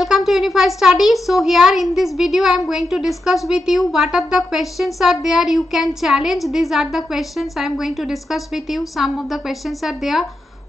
welcome to Unify Study. So here in this video I am going to discuss with you what are the questions are there you can challenge. These are the questions I am going to discuss with you. Some of the questions are there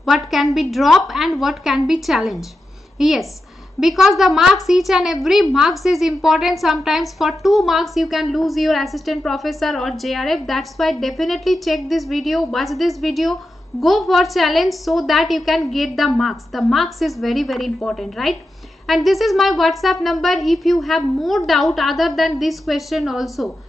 what can be drop and what can be challenge. Yes because the marks each and every marks is important sometimes for two marks you can lose your assistant professor or JRF that's why definitely check this video watch this video go for challenge so that you can get the marks the marks is very very important right and this is my whatsapp number. If you have more doubt other than this question also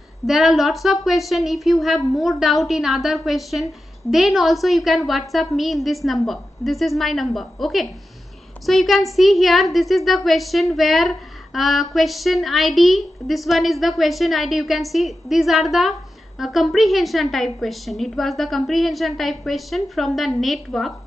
there are lots of question. If you have more doubt in other question then also you can whatsapp me in this number. This is my number. Okay. So you can see here this is the question where uh, question id this one is the question id you can see these are the a comprehension type question. It was the comprehension type question from the network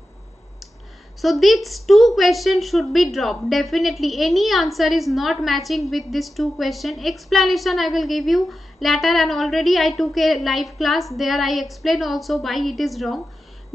so these two questions should be dropped definitely any answer is not matching with this two question explanation i will give you later and already i took a live class there i explain also why it is wrong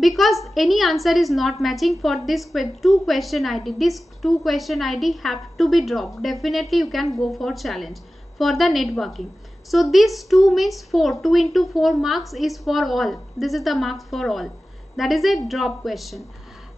because any answer is not matching for this two question id this two question id have to be dropped definitely you can go for challenge for the networking so this 2 means 4. 2 into 4 marks is for all. This is the marks for all. That is a drop question.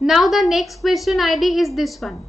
Now the next question ID is this one.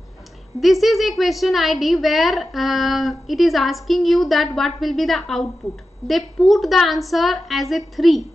This is a question ID where uh, it is asking you that what will be the output. They put the answer as a 3.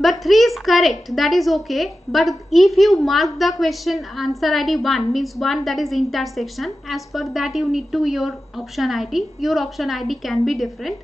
But 3 is correct. That is okay. But if you mark the question answer ID 1 means 1 that is intersection. As per that you need to your option ID. Your option ID can be different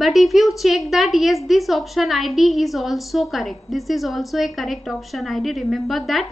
but if you check that yes this option id is also correct this is also a correct option id remember that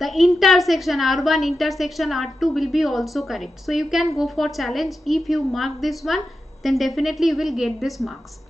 the intersection r1 intersection r2 will be also correct. So you can go for challenge. If you mark this one then definitely you will get this marks.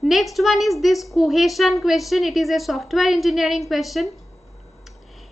Next one is this cohesion question. It is a software engineering question.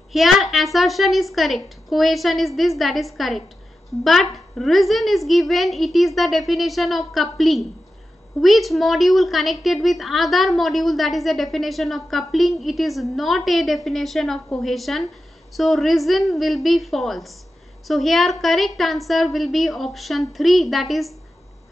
Here assertion is correct. Cohesion is this that is correct. But reason is given. It is the definition of coupling. Which module connected with other module? That is a definition of coupling. It is not a definition of cohesion so reason will be false. So here correct answer will be option 3 that is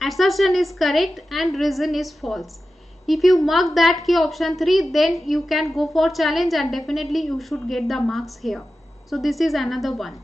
assertion is correct and reason is false. If you mark that key option 3 then you can go for challenge and definitely you should get the marks here. So this is another one.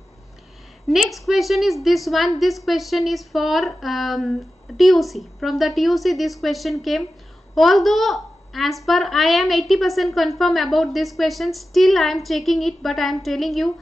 Next question is this one. This question is for um, TOC. From the TOC this question came. Although as per I am 80% confirm about this question still I am checking it but I am telling you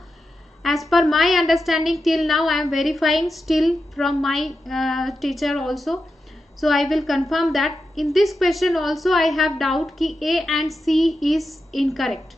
as per my understanding till now I am verifying still from my uh, teacher also. So I will confirm that in this question also I have doubt ki A and C is incorrect.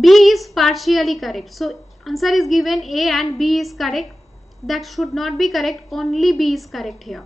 B is partially correct. So answer is given A and B is correct. That should not be correct. Only B is correct here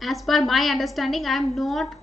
as per my understanding i am not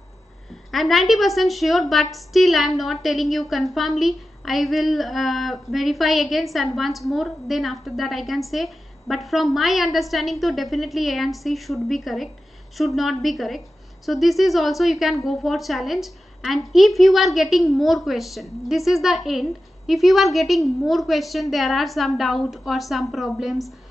i am 90% sure but still i am not telling you confirmly. I will uh, verify again and once more. Then after that i can say. But from my understanding so definitely a and c should be correct should not be correct. So this is also you can go for challenge. And if you are getting more question this is the end. If you are getting more question there are some doubt or some problems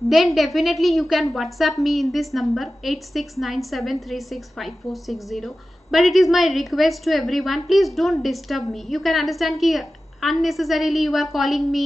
then definitely you can whatsapp me in this number 8697365460 but it is my request to everyone please don't disturb me. You can understand ki unnecessarily you are calling me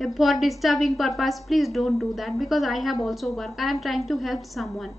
eh, for disturbing purpose. Please don't do that because i have also work. I am trying to help someone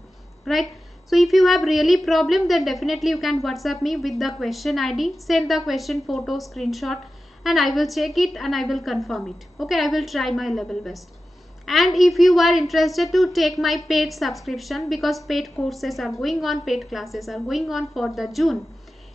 right? So if you have really problem then definitely you can whatsapp me with the question id send the question photo screenshot and i will check it and i will confirm it. Okay i will try my level best and if you are interested to take my paid subscription because paid courses are going on paid classes are going on for the june.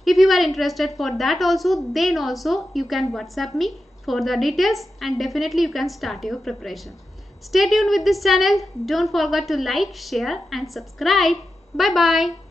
If you are interested for that also then also you can whatsapp me for the details and definitely you can start your preparation. Stay tuned with this channel. Don't forget to like share and subscribe. Bye bye